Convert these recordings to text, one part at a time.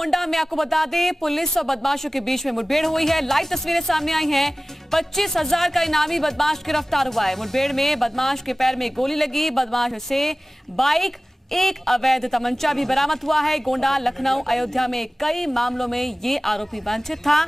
गोंडा में आपको बता दें, पुलिस और बदमाशों के बीच में मुठभेड़ हुई है। लाइव तस्वीरें सामने आई हैं। पच्चीस हज़ार का इनामी बदमाश गिरफ़्तार हुआ है। मुठभेड़ में बदमाश के पैर में गोली लगी। बदमाश से बाइक, एक अवैध तमंचा भी बरामद हुआ है। गोंडा, लखनऊ, अयोध्या में कई मामलों में ये आरोपी वांछित था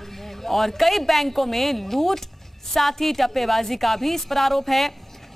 और कई बैंकों में लूट साथ ही टप्पेबाजी का भी इस पर आरोप है।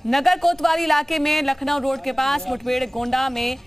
नगर कोतवाली इलाके में लखनऊ रोड के पास मुठभेड़ गोंडा में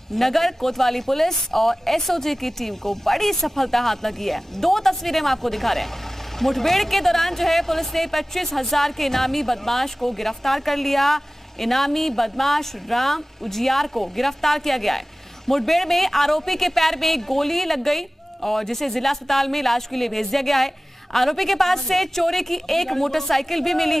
नगर, कोतवाली पुलिस और एसओजी की टीम को बड़ी सफलता हाथ लगी है। दो तस्वीरें हम आपको दिखा रहे हैं। मुठभेड़ के दौरान जो है, पुलिस ने पच्चीस हज़ार के इनामी बदमाश को गिरफ़्तार कर लिया। इनामी बदमाश राम उजियार को गिरफ़्तार किया गया है। मुठभेड़ में आरोपी के पैर में गोली लग गई और जिसे जिला अस्पताल में इलाज के लिए भेज दिया गया है। आरोपी के पास से चोरी की एक मोटरसाइकिल भी मिली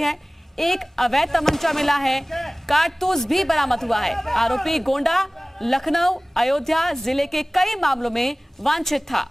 है। एक अवैध तमंचा मिला है। कारतूस भी बरामद हुआ है। आरोपी गोंडा लखनऊ, अयोध्या ज़िले के कई मामलों में वांछित था।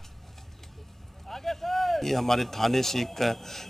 ये हमारे थाने से एक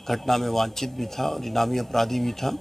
घटना में वांछित भी था और इनामी अपराधी भी था।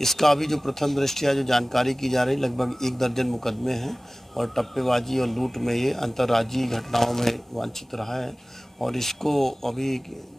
इसका अभी जो प्रथम दृष्टिया जो जानकारी की जा रही लगभग एक दर्जन मुकदमे हैं और टप्पेबाजी और लूट में ये अंतर्राज्यीय घटनाओं में वांछित रहा है और इसको अभी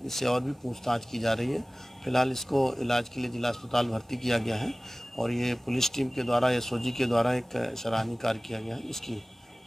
इससे और भी पूछताछ की जा रही है। फ़िलहाल इसको इलाज के लिए जिला अस्पताल भर्ती किया गया है और ये पुलिस टीम के द्वारा एस के द्वारा एक सराहनीय कार्य किया गया है। इसकी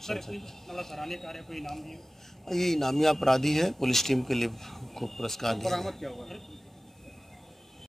सर मतलब सराहनीय कार्य कोई इनाम दिए ये इनामी अपराधी है पुलिस टीम के लिए खूब पुरस्कार दिया